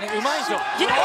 ね、うまいでしょ左わ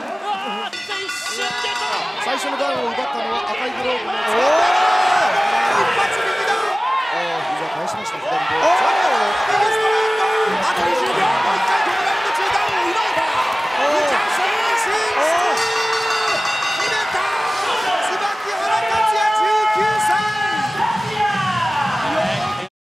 ー一瞬で最初のダウンを奪ったのは赤いグローブのおお一発右だおお膝返しました左で。